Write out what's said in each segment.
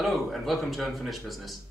Hello, and welcome to Unfinished Business.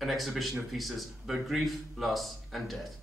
An exhibition of pieces about grief, loss, and death.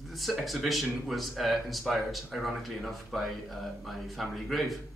This exhibition was uh, inspired, ironically enough, by uh, my family grave.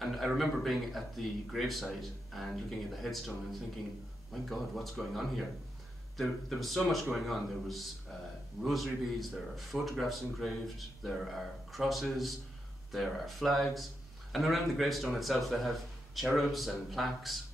And I remember being at the gravesite and looking at the headstone and thinking, my God, what's going on here? There, there was so much going on. There was uh, rosary beads, there are photographs engraved, there are crosses, there are flags. And around the gravestone itself, they have cherubs and plaques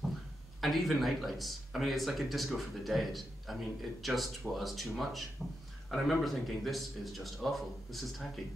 and even nightlights. I mean, it's like a disco for the dead. I mean, it just was too much. And I remember thinking, this is just awful. This is tacky.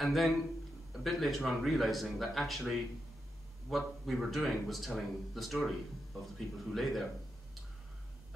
And then a bit later on, realizing that actually what we were doing was telling the story of the people who lay there.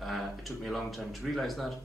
Uh, it took me a long time to realize that,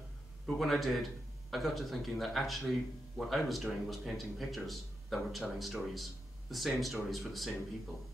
but when I did, I got to thinking that actually what I was doing was painting pictures that were telling stories, the same stories for the same people.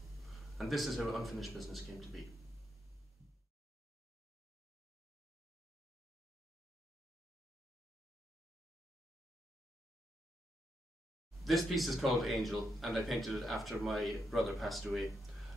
And this is how Unfinished Business came to be. This piece is called Angel, and I painted it after my brother passed away.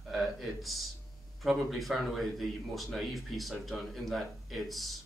Uh, it's probably far and away the most naive piece I've done in that it's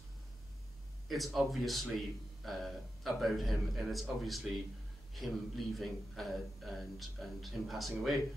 it's obviously uh, about him, and it's obviously him leaving uh, and and him passing away.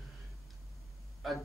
I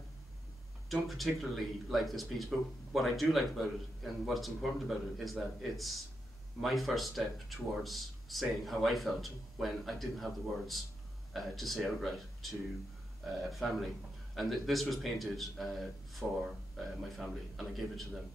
don't particularly like this piece, but what I do like about it, and what's important about it, is that it's my first step towards saying how I felt when I didn't have the words uh, to say outright to uh, family. And th this was painted uh, for uh, my family, and I gave it to them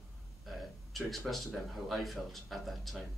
uh, to express to them how I felt at that time.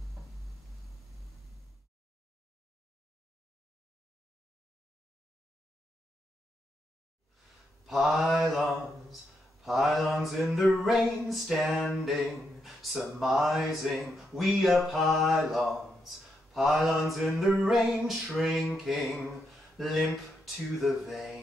Pylons, pylons in the rain standing, surmising we are pylons, pylons in the rain shrinking, limp to the vein.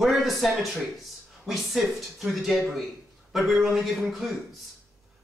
Where are the cemeteries? We sift through the debris, but we're only given clues.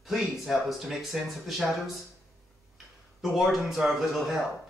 Please help us to make sense of the shadows. The wardens are of little help.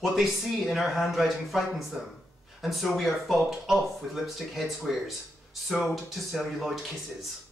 What they see in our handwriting frightens them, and so we are fobbed off with lipstick head squares, sewed to celluloid kisses.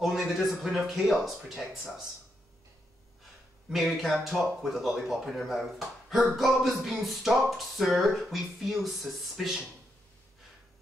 Only the discipline of chaos protects us. Mary can't talk with a lollipop in her mouth. Her gob has been stopped, sir. We feel suspicion.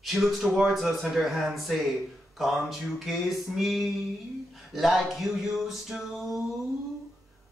She looks towards us and her hands say, Can't you kiss me like you used to?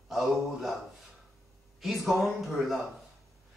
Oh, love. He's gone, poor love.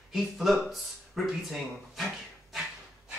He floats, repeating, Thank you, thank you, thank you,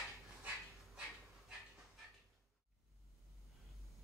thank you.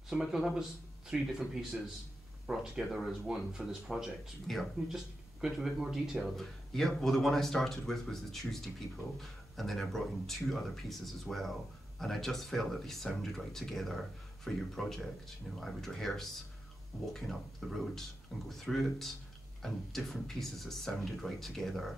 So, Michael, that was three different pieces brought together as one for this project. Yeah. Can you just go into a bit more detail Yeah, well, the one I started with was the Tuesday People, and then I brought in two other pieces as well, and I just felt that they sounded right together for your project. You know, I would rehearse walking up the road and go through it, and different pieces that sounded right together,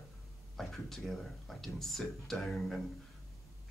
I put together. I didn't sit down and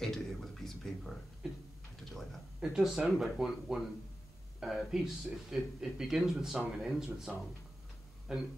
edit it with a piece of paper. It- I did it like that. It does sound like one one uh, piece. It, it it begins with song and ends with song, and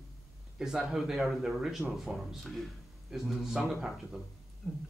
is that how they are in their original forms? Is the Mm. song a part of them?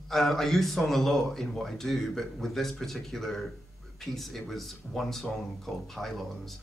Uh, I use song a lot in what I do, but with this particular piece, it was one song called Pylons,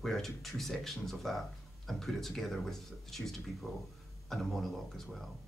where I took two sections of that and put it together with the Tuesday People and a monologue as well.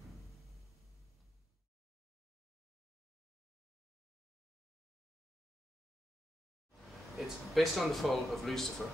It's based on the fall of Lucifer,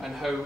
and how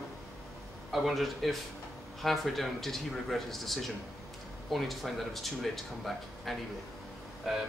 I wondered if halfway down did he regret his decision, only to find that it was too late to come back anyway. Um,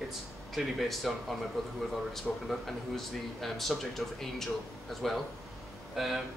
it's clearly based on, on my brother, who I've already spoken about, and who is the um, subject of Angel as well. Um,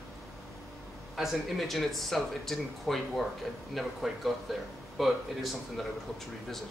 as an image in itself, it didn't quite work. It never quite got there. But it is something that I would hope to revisit,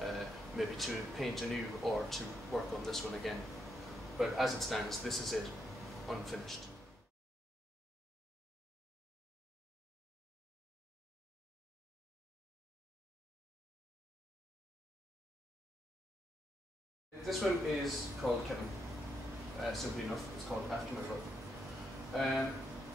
uh, maybe to paint anew or to work on this one again. But as it stands, this is it, unfinished. This one is called Kevin. Uh, simply enough, it's called After My Brother. Um,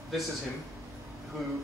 this is him. who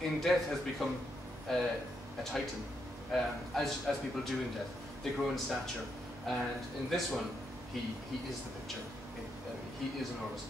in death has become uh, a titan, um, as, as people do in death. They grow in stature. And in this one, he, he is the picture. It, uh, he is enormous.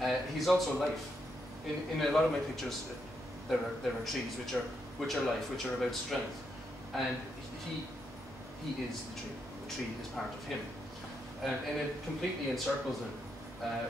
Uh, he's also life. In, in a lot of my pictures, uh, there are, there are trees which are, which are life, which are about strength. And he, he is the tree. Tree is part of him. And, and it completely encircles him. Uh,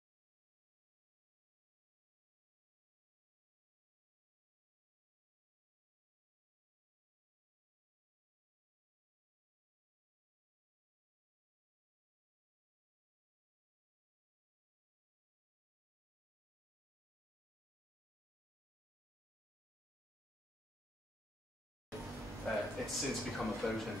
it's since become about him.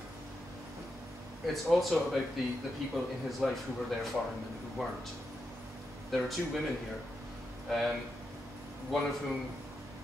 It's also about the, the people in his life who were there for him and who weren't. There are two women here, um, one of whom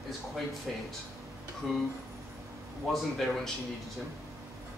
is quite faint, who wasn't there when she needed him,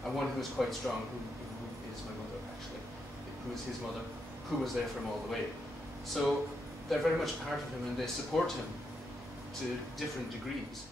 and one who is quite strong, who, who is my mother actually, who is his mother, who was there for him all the way. So they're very much part of him and they support him to different degrees.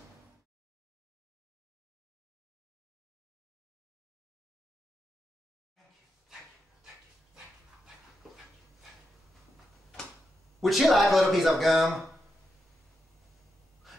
Would you like a little piece of gum?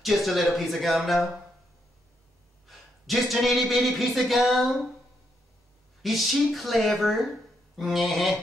Just a little piece of gum, no? Just an itty bitty piece of gum? Is she clever? Nah.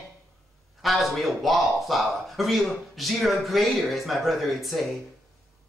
I was a real wallflower, a real zero grader, as my brother would say.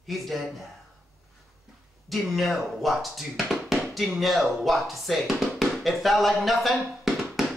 He's dead now. Didn't know what to do, didn't know what to say. It felt like nothing,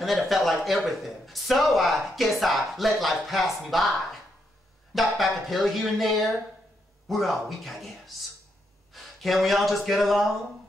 and then it felt like everything. So I guess I let life pass me by. Knock back a pill here and there. We're all weak, I guess. Can we all just get along?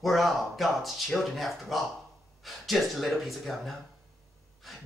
We're all God's children after all. Just a little piece of gum, no?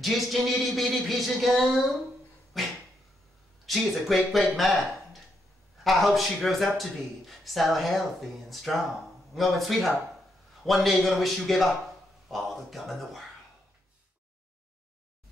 Just an itty bitty piece of gum? Well, she is a great, great mind. I hope she grows up to be so healthy and strong. Oh, and sweetheart, one day you're gonna wish you gave up all the gum in the world.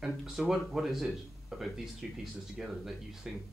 And so, what, what is it about these three pieces together that you think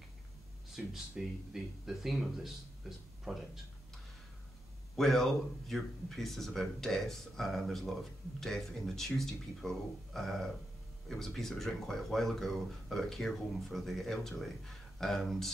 suits the, the, the theme of this, this project? Well, your piece is about death, and there's a lot of death in the Tuesday people. Uh, it was a piece that was written quite a while ago about a care home for the elderly, and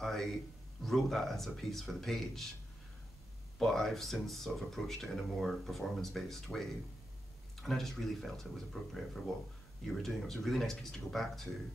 I wrote that as a piece for the page, but I've since sort of approached it in a more performance-based way, and I just really felt it was appropriate for what you were doing. It was a really nice piece to go back to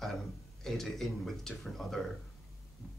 and edit in with different other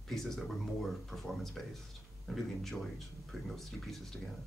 pieces that were more performance-based. I really enjoyed putting those three pieces together.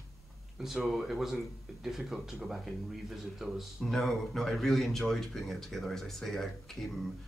And so, it wasn't difficult to go back and revisit those. No, no, I really enjoyed putting it together. As I say, I came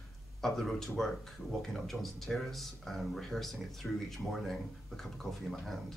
up the road to work, walking up Johnson Terrace and rehearsing it through each morning with a cup of coffee in my hand.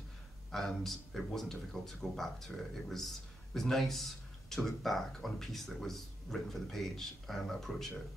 And it wasn't difficult to go back to it. It was, it was nice to look back on a piece that was written for the page and approach it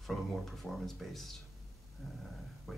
from a more performance based uh, way.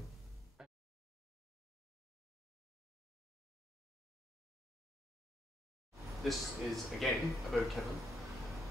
This is again about Kevin,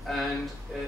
and uh,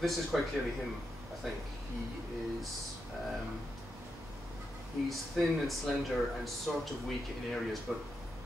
this is quite clearly him. I think he is. Um, he's thin and slender and sort of weak in areas, but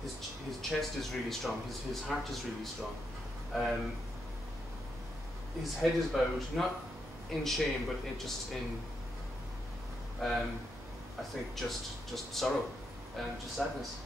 his ch- his chest is really strong. His his heart is really strong. Um, his head is bowed, not in shame, but in just in. Um, I think just just sorrow, and just sadness.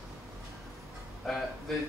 Uh, the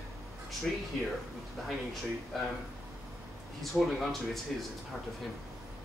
tree here, the hanging tree, um, he's holding onto. It's his. It's part of him.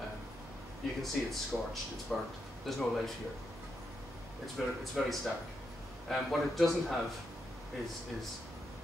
Um, you can see it's scorched. It's burnt. There's no life here. It's very it's very stark. Um, what it doesn't have is is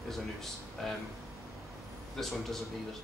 is a noose. Um, this one doesn't need it.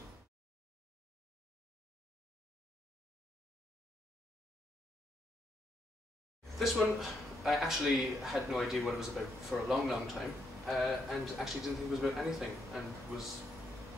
This one, I actually had no idea what it was about for a long, long time, uh, and actually didn't think it was about anything, and was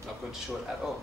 not going to show it at all.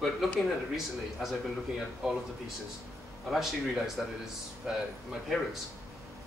But looking at it recently, as I've been looking at all of the pieces, I've actually realised that it is uh, my parents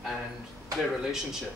and their relationship.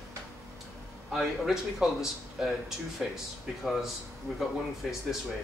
I originally called this uh, two face because we've got one face this way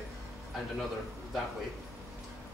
and another that way.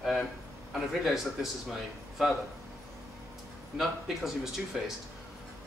Um, and I've realised that this is my father. Not because he was two faced,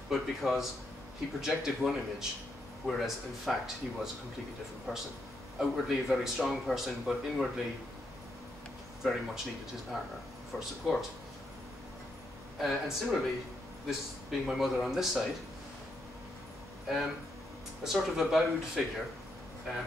but because he projected one image, whereas in fact he was a completely different person. Outwardly a very strong person, but inwardly very much needed his partner for support. Uh, and similarly, this being my mother on this side, um, a sort of a bowed figure, um,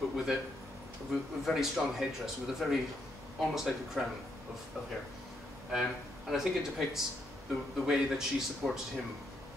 but with a, with a very strong headdress, with a very, almost like a crown of, of hair. Um, and I think it depicts the, the way that she supported him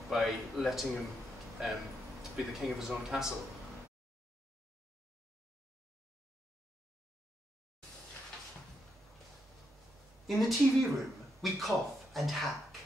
by letting him um, be the king of his own castle. In the TV room, we cough and hack,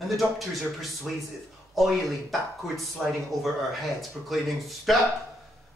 and the doctors are persuasive, oily backwards sliding over our heads, proclaiming, Step!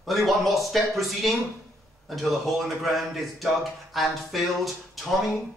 Only one more step proceeding, until the hole in the ground is dug and filled. Tommy,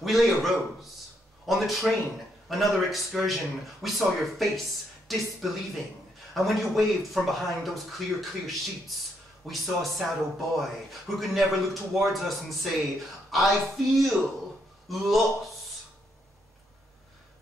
we lay a rose. On the train, another excursion, we saw your face, disbelieving. And when you waved from behind those clear, clear sheets, we saw a sad old boy who could never look towards us and say, I feel loss.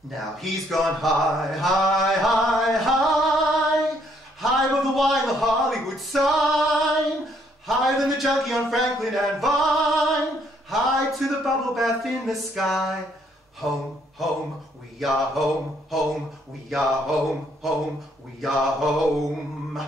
Now he's gone high, high, high, high, high above the wine of Hollywood sign, higher than the junkie on Franklin and Vine, high to the bubble bath in the sky. Home, home, we are home, home, we are home, home, we are home.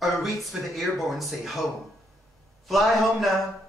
Our reeds for the airborne say home. Fly home now,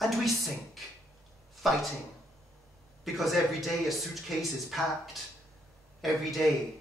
and we sink, fighting because every day a suitcase is packed. Every day.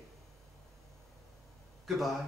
Goodbye.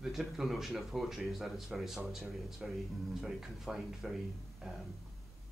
The typical notion of poetry is that it's very solitary, it's very, Mm. it's very confined, very, um,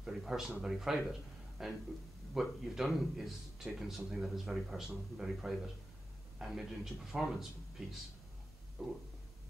very personal, very private. And what you've done is taken something that is very personal, very private, and made it into a performance piece.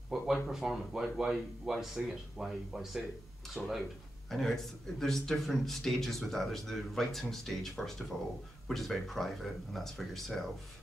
Why perform it? Why, why, why sing it? Why, why say it so loud? I know it's there's different stages with that. There's the writing stage first of all, which is very private, and that's for yourself.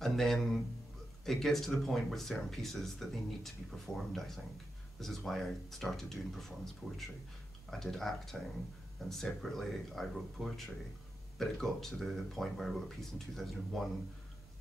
And then it gets to the point with certain pieces that they need to be performed. I think this is why I started doing performance poetry. I did acting, and separately I wrote poetry. But it got to the point where I wrote a piece in 2001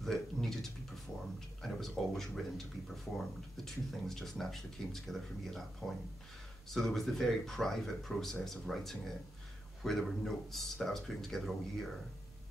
that needed to be performed, and it was always written to be performed. The two things just naturally came together for me at that point. So there was the very private process of writing it, where there were notes that I was putting together all year,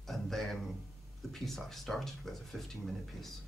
and then the piece I started with, a 15 minute piece,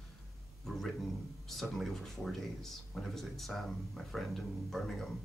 were written suddenly over four days. When I visited Sam, my friend in Birmingham,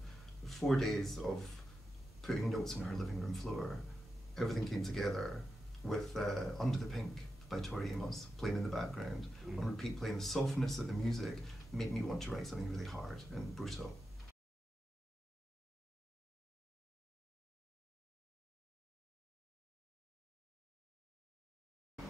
four days of putting notes on her living room floor, everything came together with uh, Under the Pink by Tori Amos playing in the background, on repeat playing. The softness of the music made me want to write something really hard and brutal.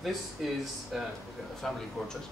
This is uh, a family portrait.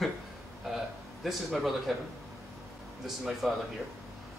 uh, this is my brother Kevin. This is my father here.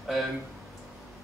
Um,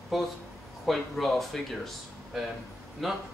both quite raw figures. Um, not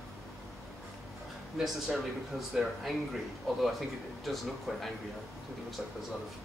necessarily because they're angry, although I think it, it does look quite angry. I think it looks like there's a lot of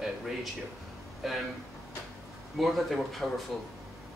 uh, rage here. Um, more that they were powerful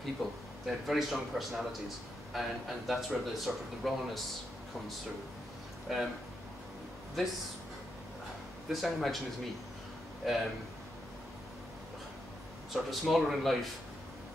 people. They had very strong personalities, and, and that's where the sort of the rawness comes through. Um, this, this I imagine is me. Um, sort of smaller in life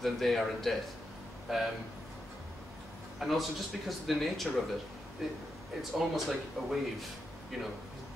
than they are in death. Um, and also just because of the nature of it, it it's almost like a wave, you know,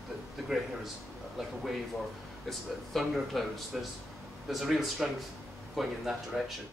the, the grey hair is like a wave or it's uh, thunder clouds. There's, there's a real strength going in that direction.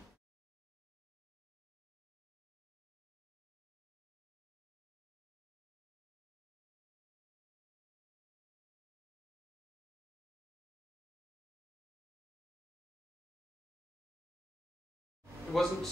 It wasn't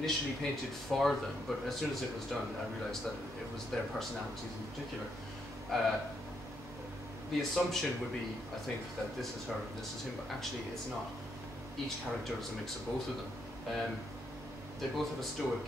initially painted for them, but as soon as it was done, I realised that it was their personalities in particular. Uh, the assumption would be, I think, that this is her and this is him, but actually it's not. Each character is a mix of both of them. Um, they both have a stoic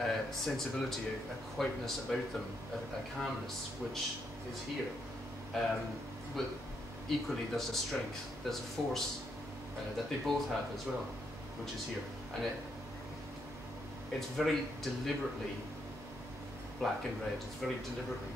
uh, sensibility, a, a quietness about them, a, a calmness, which is here. Um, but equally, there's a strength, there's a force uh, that they both have as well, which is here. And it, it's very deliberately black and red. It's very deliberately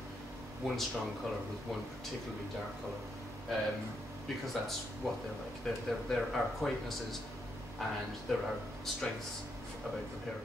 one strong colour with one particularly dark colour, um, because that's what they're like. There, there, there are quietnesses and there are strengths about of them.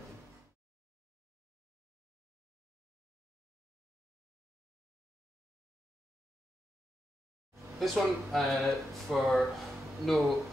This one, uh, for no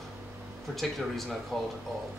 particular reason, I called all,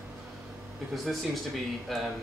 because this seems to be um,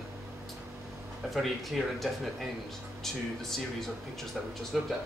a very clear and definite end to the series of pictures that we just looked at.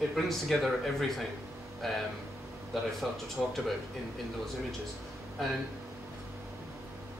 It brings together everything um, that I felt or talked about in, in those images. And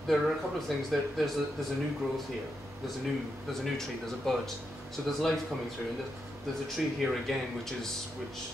there are a couple of things. There, there's, a, there's a new growth here. There's a new, there's a new tree, there's a bud. So there's life coming through. And there's, there's a tree here again, which is, which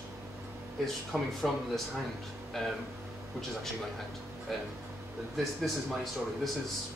is coming from this hand, um, which is actually my hand. Um, this, this is my story. This is,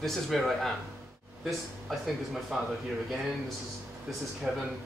this is where I am. This, I think, is my father here again. This is, this is Kevin.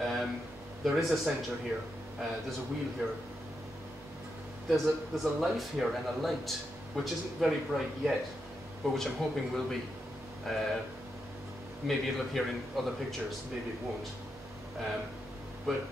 Um, there is a centre here. Uh, there's a wheel here. There's a, there's a life here and a light, which isn't very bright yet, but which I'm hoping will be. Uh, maybe it'll appear in other pictures, maybe it won't. Um, but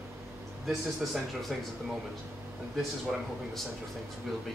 this is the centre of things at the moment, and this is what I'm hoping the centre of things will be,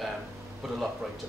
um, but a lot brighter.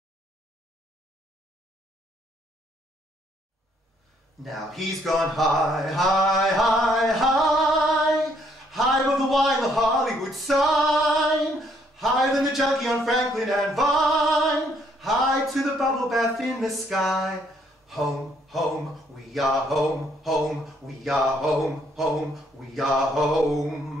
Now he's gone high, high, high, high, high above the wine, the Hollywood sign, higher than the junkie on Franklin and Vine, high to the bubble bath in the sky. Home, home, we are home, home, we are home, home, we are home.